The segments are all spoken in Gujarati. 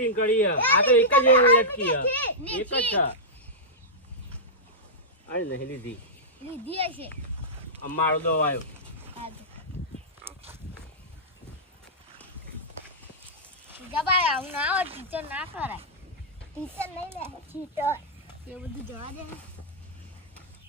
શૂટિંગ કરી આ તો એક જ લટકી એક જ છે અરે નહીં લીધી. લીધી હશે. અમારો દો આવ્યો ગબાય આવું ના હોય ટીચર ના કરાય. ટીચર નહીં લે ટીચર એ બધું જવા દે.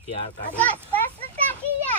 ત્યાર કાઢી. બસ બસ તાકી છે.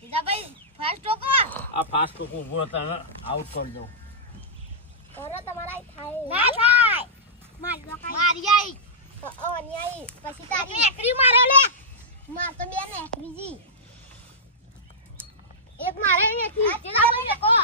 સીધાભાઈ ફાસ્ટ ટોકો આ ફાસ્ટ કોક ઊભો તને આઉટ કરી દઉં. કરો તમારા થાય. ના થાય. માર મારી આઈ. ઓ ન્યાઈ. પછી તારી. એકરી મારે લે. માર તો બે ને એકરીજી એક મારે ને એકરી સીધાભાઈ કો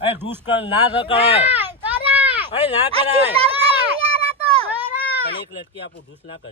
એ ઢૂસ કર ના ન કરાય કરાય. અરે ના કરાય. પણ એક લટકી આપું ઢૂસ ના કરે.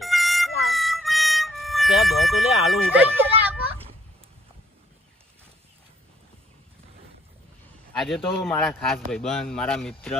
ત્યાં દો તો લે આલુ ઉપર આજે તો મારા ખાસ ભાઈબંધ મારા મિત્ર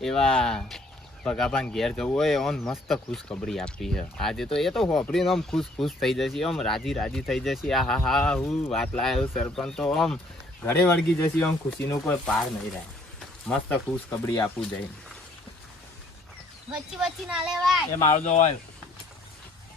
એવા ભગાભાન ઘેર જવું હોય ઓન મસ્ત ખુશ ખબરી આપી છે. આજે તો એ તો હોપરીને આમ ખુશ ખુશ થઈ જશે આમ રાજી રાજી થઈ જશે. આ હા હા હું વાત લાયો સરપંચ તો આમ ઘરે વળગી જશે આમ ખુશીનો કોઈ પાર નહીં રહે. મસ્ત ખુશ ખબરી આપું જઈને વચ્ચે વચ્ચે ના લેવાય. એ મારો દો હોય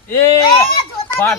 એ એ, જોતા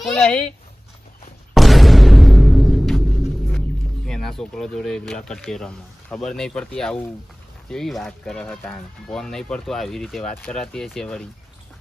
એના છોકરો જોડે પેલા કટેરોમાં ખબર નહીં પડતી આવું કેવી વાત કરે હતા ફોન નહીં પડતો આવી રીતે વાત કરાતી હશે વળી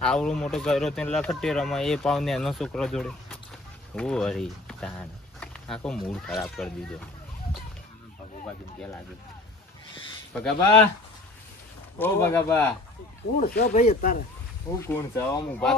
આવડો મોટો ગયરો તે લખટેરોમાં એ પાવને એનો છોકરો જોડે હું વળી તાન આખો મૂડ ખરાબ કરી દીધો ભગોબા જગ્યા લાગે ભગાબા ઓ ભગાબા કોણ છો ભાઈ તારે હું કોણ છે આમ ઊભા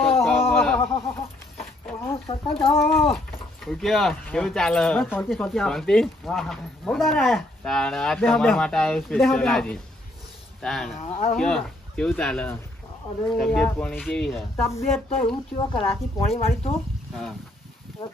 તો છો બોલો. ઓહો, સરપંચ આવો. હું કયો કેવું ચાલે બસ શાંતિ શાંતિ. શાંતિ હા, હા, હા. બહુ દાડા આયા. તાણ આ તમારા. માટે આવ્યો સ્પેશિયલ. આજે તાણ કયો કેવું ચાલે તબિયત પાણી કેવી છે તબિયત તો એવું થયું કે રાતી પાણી વાળી તો હા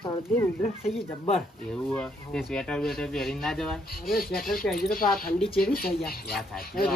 શરદી ઉધરસ થઈ ગઈ જબ્બર એવું? તે સ્વેટર બેટર પહેરીને ના જવાય અરે સ્વેટર પહેરી તો આ ઠંડી ચેવી થઈ ગયા વાત સાચી.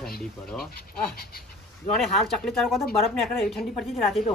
ઠંડી પડો જોણે હાલ ચકલી ચાલુ તો બરફ નીકળે એવી ઠંડી પડતી હતી રાતે તો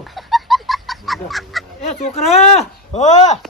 એ છોકરા!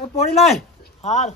એ પોણી લાય. હાલ.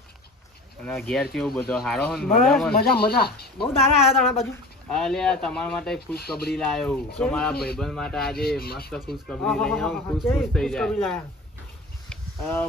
અને ઘેર કેવું બધો હારો હો ને બસ મજામાં ને? મજા મજા. બહુ દાડા આયા તાણા બાજુ. હા તમારા માટે ખુશ ખબરી લાયો. તમારા ભાઈબંધ માટે આજે મસ્ત ખુશ ખબરી લઈ આવું ખુશ ખુશ થઈ જાય.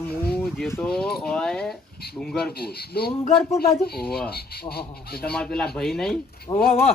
હું જેતો ઓય ડુંગરપુર. ડુંગરપુર બાજુ? ઓવા તે તમારા પેલા ભાઈ નહીં? ઓહો ઓહો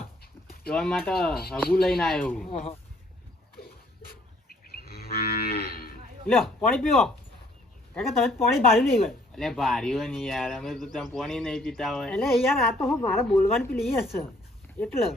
તેવા માટે હગુ લઈને આવ્યો હું. લ્યો પાણી પીવો. કાકા તમે પાણી ભાર્યું નહીં ગયું એટલે ભારી હોય ને યાર અમે તો તમે પાણી નહીં પીતા હોય. એટલે યાર આ તો હું મારે બોલવાની પેલી એ હશે એટલે?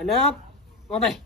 અને ઓ ભાઈ.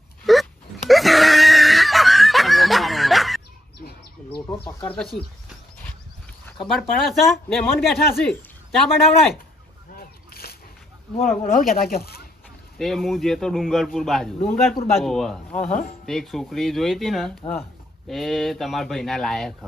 લોટો પકડતા છી ખબર પડે છે? મહેમાન બેઠા છે. ચા બનાવડાય. બોલો બોલો હું કહેતા કયો? તે હું જેતો ડુંગરપુર બાજુ. ડુંગરપુર બાજુ? તે એક છોકરી જોઈ હતી ને એ તમારા ભાઈના લાયક હ.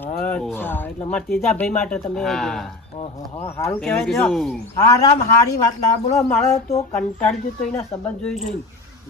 અચ્છા એટલે મારા તેજા ભાઈ માટે તમે. સારું કહેવાય. આરામ હારી વાત. ના બોલો મારે તો કંટાળી જતો એના સંબંધ જોઈ જોઈ.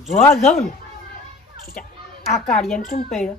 જોવા જાઉં ને આ કાળિયાને કોણ પૈણ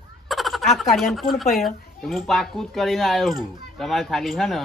આ કાળિયાને કોણ પૈણ હું પાકું જ કરીને આવ્યો છું તમારે ખાલી છે ને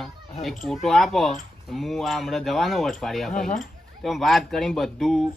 એક ફોટો આપો હું આ હમણાં જવાનો વટવાડી. આપણે તો વાત કરીને બધું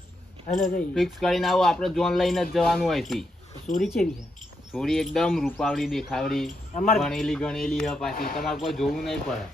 ફિક્સ કરીને આવું આપણે જોન લઈને જ જવાનું હોય છે ચોરી ચેવી છે? થોડી એકદમ રૂપાવડી દેખાવડી અમાર ગણેલી ગણેલી હ પાછી. તમારે કોઈ જોવું નહીં પડે.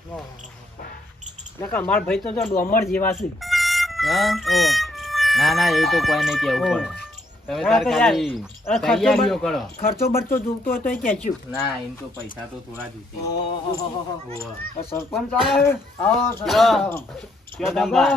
નકા માર ભાઈ તો જો ડોમર જેવા છે. હા? ના ના એ તો કોઈ નહીં કેવું પડે. તમે તાર ખાલી તૈયારીઓ કરો. ખર્ચો બરચો જોવતો હોય તો એ કહેજો. ના એમ તો પૈસા તો થોડા જોઈશે ઓહ. સરપંચ આવે આવો સરપંચ. કયો ધંધા?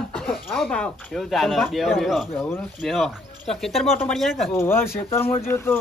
આવો ભાવ કેવું ચાલે બેહો બેહો બેહો તો ખેતરમાં ઓટો મારી કે ઓવર ખેતરમાં જો તો.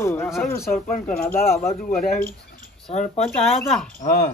સરપંચ કનાડા આ બાજુ વળ્યા સરપંચ આયા હતા. હા.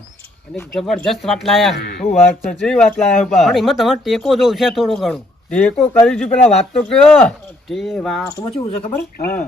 અને જબરજસ્ત વાત લાયા. શું વાત છે? જે વાત લાયા પણ એમાં તમારે ટેકો જોવું છે થોડો ઘણું. ટેકો કરી છું પેલા વાત તો કયો. તે વાતમાં શું છે ખબર? હા.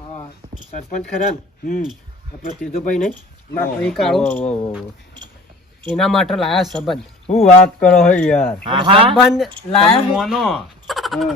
આ સરપંચ ખરા હમ. આપણો તેજોભાઈ નહીં. મારા ભાઈ કાળો. એના માટે લાયા સંબંધ. શું વાત કરો હે યાર. સંબંધ લાયો મોનો. તને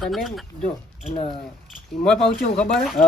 તમે જો અને એમાં પાછું કેવું ખબર? હ.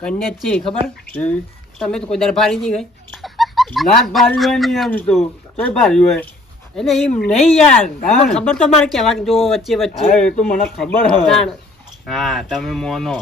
કન્યા છે ખબર? તમે તો કોઈ દર ભારી નહીં ગઈ નાક ભારી હોય નહીં એમ તો. તોય ભારી હોય. એટલે એમ નહીં યાર. ખબર તો મારે કેવા જો વચ્ચે વચ્ચે. એ તો મને ખબર હે હા તમે મોનો.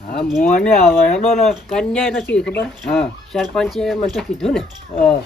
હા મોને આવે. હેડો ને. કન્યા તો કેવી ખબર? હા. સરપંચે મને તો કીધું ને. હા.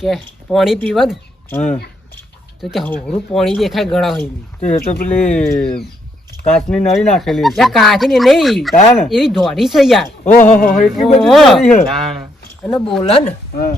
કે પાણી પીવા ને હા. તો કે હોરું પાણી દેખાય ગળા હોય. તો એ તો પેલી કાચની નળી નાખેલી છે કાચની નહીં. તાન એવી દોડી છે યાર. ઓહો હો એટલી બધી ઓહો. છે. અને બોલે ને. હા.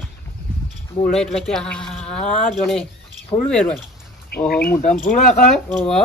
બોલે એટલે કે હા જોડે ફૂલ વેરવાય. ઓહો મોઢામાં ફૂલ રાખે ઓહો.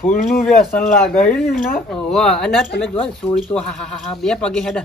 ફૂલનું વ્યસન લાગે ને. ઓહો અને તમે જો ને સોળી તો હા હા હા હા બે પગે હેડ.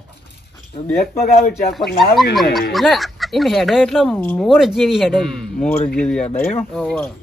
બે પગ આવે ચાર પગ ના આવી ને એટલે એમ હેડે એટલે મોર જેવી હેડે. મોર જેવી હેડે એમ?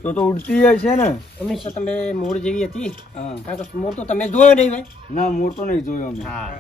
તો તો ઉડતી જાય છે ને? હંમેશા તમે મોર જેવી હતી? હા. કારણ કે મોર તો તમે જોયો નહીં ભાઈ. ના મોર તો નહીં જોયો અમે. હા.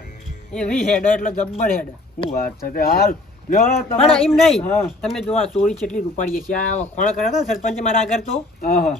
એવી હેડે એટલે જબ્બર હેડે. શું વાત છે તે? હાલ પણ તમે. એમ નહીં. તમે જો આ ચોરી કેટલી રૂપાડીએ છીએ. આ ખોણ કર્યા હતા સરપંચ મારા આગળ તો. હા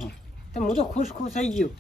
તો હું તો ખુશ ખુશ થઈ ગયો.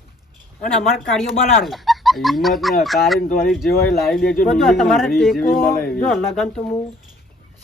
અને અમારે કાળીઓ બલાડું હિંમત ને કારીન તો જેવાય લાવી દેજો તો તમારે ટેકો જો લગન તો હું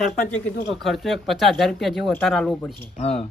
સરપંચે કીધું કે ખર્ચો એક પચાસ હજાર રૂપિયા જેવો અત્યારે આલવો પડશે. હા.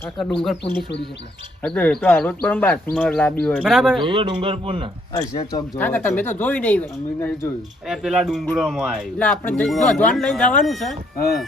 કાકા ડુંગરપુરની છોડી એટલે. એટલે એ તો હાલો જ પણ બાથરૂમમાં લાબી હોય. બરાબર. જોયો ડુંગરપુર ને અચ્છા ચોક જોવો કાકા તમે તો જોઈ નહીં હોય. અમે નહીં જોયું. એ પેલા ડુંગરોમાં આવ્યું એટલે આપણે જો જોન લઈને જવાનું છે. હા.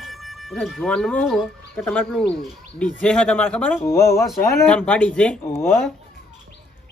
એટલે જોનમાં હું કે તમારે પેલું ડીજે હે તમારે ખબર? ઓહો ઓહો ઓવા છે ને? ધંભા ડીજે. ઓવા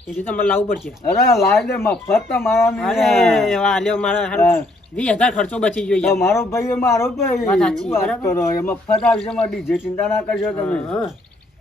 એ તો તમારે લાવવું પડશે. અરે લાવી દે મફત તમારા અરે એવા આલ્યો મારા વીસ હજાર ખર્ચો બચી ગયો મારો ભાઈ મારો ભાઈ. વાત સાચી, શું વાત બરાબર. કરો એ મફત આવશે ડીજે ચિંતા ના કરશો તમે.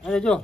અરે જો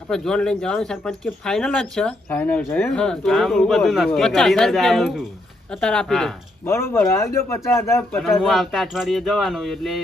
આપણે જોન લઈને જવાનું સરપંચ કે ફાઇનલ જ છે. ફાઇનલ બધું અત્યારે આપી દો બરોબર આવજો પચાસ હજાર પચાસ હું આવતા અઠવાડિયે જવાનું એટલે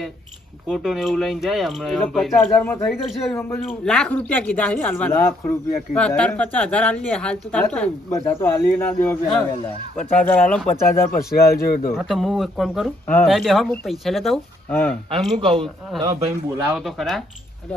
ફોટો ને એવું લઈને જાય હમણાં. પચાસ હજારમાં થઈ જશે બધું લાખ રૂપિયા કીધા છે હાલવાના. લાખ રૂપિયા અત્યારે પચાસ હજાર હાલ હાલ તો હા બધા તો હાલી ના દેવા પેલા હા. પચાસ હજાર હાલો પચાસ હજાર પછી હાલજો તો. હા તો હું એક કામ કરું? તારે બેહો હું પૈસા લેતા હું હા. અને હું કહું તમે ભાઈ બોલાવો તો ખરા. અરે.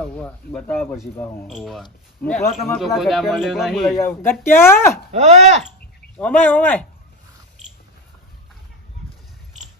બતાવો પછી કહું ઓવા. મોકલો હું પેલા નહીં. ગટ્યા ઓમાય ઓમાય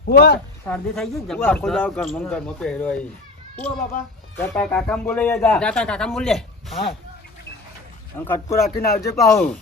હુઆ શરદી થઈ ગઈ ને આખો. દાવ ઘરમાં ને ઘરમાં પહેર્યો અહીં. હું બાપા. જતા કાકામ બોલે જા. જાતા કાકા મૂલ્ય હા. અને ખટકો રાખીને આવજે પાહો.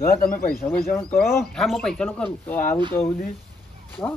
જો તમે પૈસા પૈસા કરો. હા હું પૈસાનું કરું. તો આવું તો સુધી હો?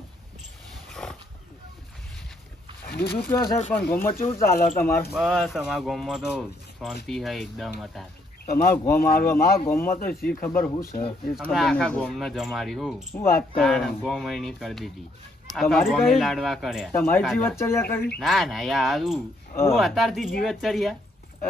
બીજું કયો સર પણ ગમો કેવું ચાલે તમારે? બસ અમારા ગમો તો શાંતિ છે એકદમ હતા તમારું ગોમ આવું અમારા ગોમમાં તો શી ખબર હું છે? ખબર આખા. ગામને જમાડી હું. શું વાત કરો? ગોમ અહીંની કરી દીધી. તમારી ગામે કઈ? લાડવા કર્યા. તમારી. જીવતચર્યા કરી? ના ના યાર હા. હું અત્યારથી જીવત ચર્યા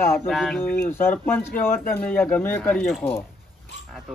આ તો સરપંચ કેવો તમે યા ગમે એ કરીએ કહો આ તો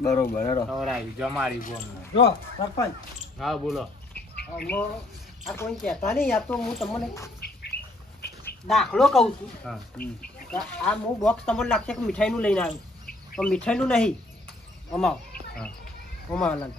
બરોબર હેરો ખવડાવી જમાડી ગોમને. જો સરપંચ. હા બોલો. આમાં આ કોઈ કહેતા નહીં આ તો હું તમને દાખલો કહું છું. હા. આ હું બોક્સ તમને લાગશે કે મીઠાઈનું લઈને આવ્યો. પણ મીઠાઈનું નહીં. અમાવ. હા. અમાવ લાલ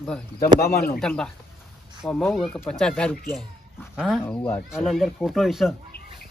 બસ. જમવામાં ધંબા. અમાવ કે પચાસ હજાર રૂપિયા હા? હું વાત છે. અને અંદર ફોટો છે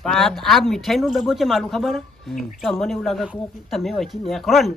આ મીઠાઈ મીઠાઈનો ડબ્બો છે માલું ખબર? હમ. તો મને એવું લાગે કે કોક તમે અહીંથી નીકળો ને.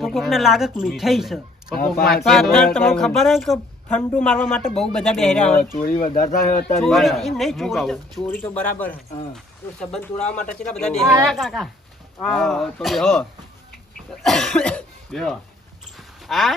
તો કોકને લાગે કે મીઠાઈ છે. તો હા, કોક પાંચ તો વાંચે અત્યારે તમને ખબર હે કે ફંડુ મારવા માટે બહુ બધા બેહર્યા હોય. ચોરી વધારે થાય અત્યારે. એમ નહીં ચોરી ચોરી તો બરાબર તો સંબંધ તોડાવવા માટે કેટલા બધા બેહર્યા કાકા. હા, તો બેહો. બેહો. આ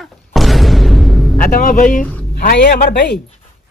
આ તમારા ભાઈ? હા એ અમાર ભાઈ.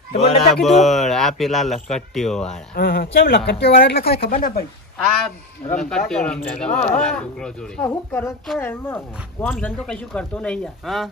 બરાબર આ પેલા લકટીઓ વાળા હા, હા. વાળા એટલે કઈ ખબર ના પડી? આ રમતા હતા હા, પેલા હા. છોકરો જોડે. હું કરો એમાં. કોમ ધંધો કશું કરતો નહીં યાર. હા.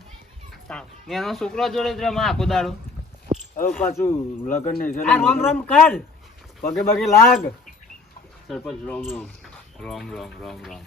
એનો છોકરો જોડે જ રમા આખો દાડો. હવે પાછું લગન નહીં છે આ રોમ રોમ કર. પગે પગે લાગ. સરપંચ રોમ રોમ. રોમ રોમ રોમ રોમ.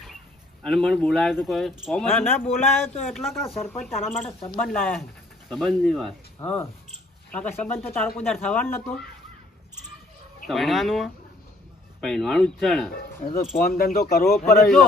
અને મને બોલાય તો કોઈ ના ના બોલાય તો એટલા કા સરપંચ તારા માટે સંબંધ લાયા છે. સંબંધની વાત. હા. કાકા સંબંધ તો તારો કોઈ થવાનો નતો ભણવાનું? પહેરવાનું જ છે ને. એ તો કોમ ધંધો કરવો પડે જો,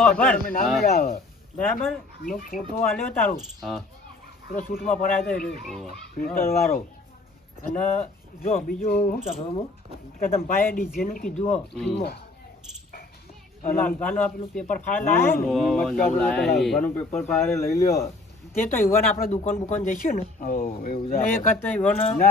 બરાબર? નો ફોટો આલ્યો તારો. હા. પેલો સૂટમાં ભરાયો તો એટલે ફિલ્ટર વાળો અને જો બીજું શું કહું હું કે તમે ભાઈ ડીજે કીધું હો ફિલ્મો. લાલભાનું પેપર ને? પેપર ફાયરે લઈ લ્યો. તે તો ઈવન આપણે દુકાન બુકાન જઈશું ને.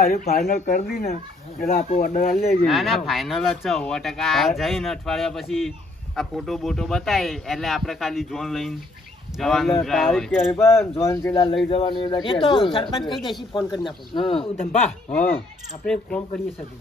હરી ફાઇનલ કરી દી ને. એટલે આપણે ઓર્ડર આલી લઈ ના ના ફાઇનલ જ છે. સો ટકા જઈને અઠવાડિયા પછી આ ફોટો બોટો બતાય. એટલે આપણે ખાલી જોન લઈને જવાનું એટલે જ રહ્યા તારીખ કે પણ જોન ચેલા લઈ જવાનું એ એ તો સરપંચ કહી દેશે ફોન કરી નાખો. ધંભા. હા. આપણે એક કરીએ સગું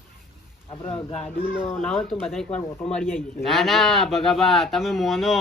આપણે ગાડીનો ના હોય તો બધા એકવાર ઓટો મારી આવીએ. ના ના ભગાભા તમે મોનો.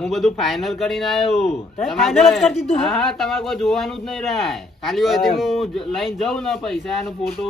હું. બધું ફાઇનલ કરીને આવ્યો. જ કરી દીધું હા હા, તમારે કોઈ જોવાનું જ નહીં રાય. ખાલી હોય હું. લઈને જઉં ને પૈસા નો ફોટો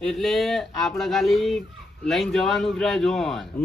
એટલે આપણે ખાલી લઈને જવાનું જ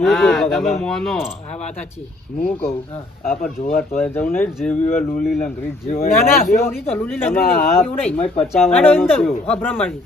હા, તમે મોનો. હા વાત સાચી. હું કહું આ પર જોવા તોય જવું નહીં જેવી હોય લુલી લંગરી જે હોય ના ના લાવી તો લુલી એમાં લાગી આ એવું નહીં. મેં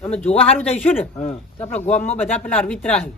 અમે જોવા સારું જઈશું ને. તો આપણે ગામમાં બધા પેલા અરવિત રાહે.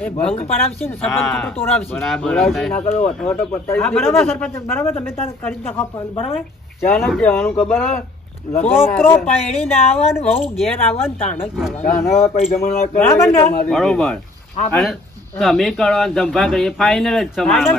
એ ભંગ પડાવશે ને સરપંચ હા, તોડાવશે. બરાબર ના કરો, વટો વટો પતાવી હા બરાબર સરપંચ બરાબર તમે તારે કરી નાખો બરાબર? ચા ન કહેવાનું ખબર છોકરો. પૈણી ના આવે ને વહુ ઘેર આવે ને તાણ બરાબર તમે કરવા ધંભા કરીએ ફાઈનલ જ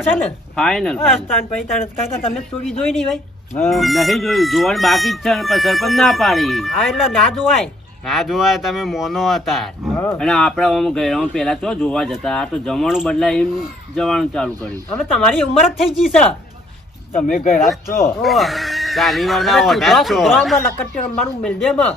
છે ને? કાંઈ તમે ચોરી જોઈ નહીં ભાઈ. નહીં જોયું જોવાનું બાકી જ છે પણ સરપંચ ના પાડી. હા એટલે ના જોવાય. ના જોવાય તમે મોનો હતા. અને આપણા આમ ગયરામાં પેલા તો જોવા જતા આ તો જમવાનું બદલાય એમ જવાનું ચાલુ કર્યું. હવે તમારી ઉંમર જ થઈ ગઈ છે. તમે ગયા છો.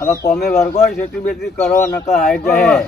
હવે કોમે વર્ગો હોય ખેતી કરો નકર હાઈ જાય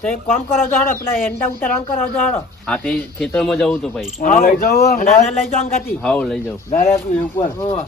તો એક કામ કરો હાડો પેલા એંડા ઉતારવાનું કરો હાડો હા તે ખેતરમાં જવું તો ભાઈ. લઈ જાવ લઈ હાવ લઈ જાઉં. કર ઓહ.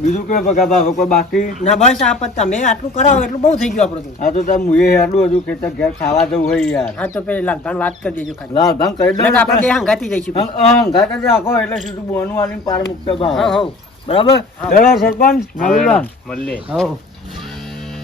બીજું કઈ બગા ભાવ કોઈ બાકી? ના બસ આ પણ તમે આટલું કરાવો એટલું બહુ થઈ ગયું આપણું તો. આ તો તાર મુએ હેડું હજુ ખેતર ઘેર ખાવા જવું હોય યાર. હા તો પેલી લાગભાન વાત કરી દેજો ખાલી. લાલ કહી દો આપણે બે હંગાથી જઈશું હંગ- હં, ઘાટ જ એટલે સીધું બોનું આલીને પાર મુકતા ભાવ. હા હો બરાબર? લેલો સરપંચ નવીલાલ મળીએ હો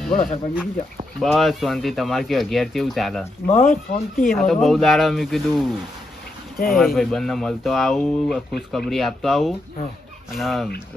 બોલો સરપંચ બીજું બસ શાંતિ. તમારે કે ઘેર કેવું ચાલે? બસ શાંતિ આ તો બહુ દાડા મેં કીધું. ભાઈ બંને મળતો આવું ખુશખબરી આપતો આવું. હા. અને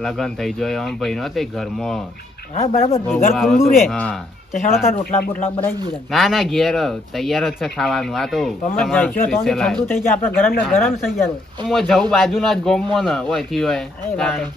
લગન થઈ જાય આમ ભાઈનો તે ઘરમાં. હા બરાબર. ઘર ખુલ્લું રે હા. તે હેડો તાર રોટલા બોટલા બનાવી દીધા ના ના ઘેર તૈયાર જ છે ખાવાનું. આ તો તમે જઈશો તો ઠંડુ થઈ જાય. આપણે ગરમ ને ગરમ થઈ જાય. હું જવું બાજુના જ ગોમમાં ને હોય. થી હોય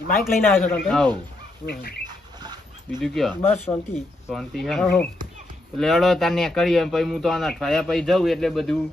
બાઈક લઈને આવ્યો છો તમે હવ બીજું કયો? બસ શાંતિ. શાંતિ હે એટલે હેડો તાર લેડો તાર કરીએ પછી હું તો આના અઠવાડિયા પછી જઉં એટલે બધું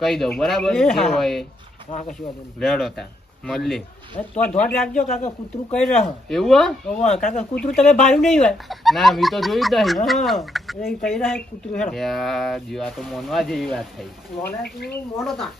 કહી દઉં. બરાબર? જે હોય લેડો તાર. મળીએ એ તો ધોધ રાખજો કાકા કૂતરું કઈ રહ્યો એવું હા? કાકા કૂતરું તમે ભાર્યું નહીં હોય. ના મેં તો જોયું જ નહીં હા એ કઈ રહે કૂતરું હેડો. યા જો આ તો મોનવા જેવી વાત થઈ. મોને તું મોનો તા.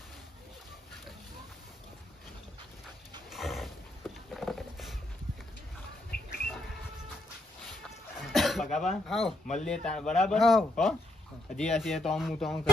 બગાબા? હા બરાબર? હા. હો? હજી હશે તો હું તો હું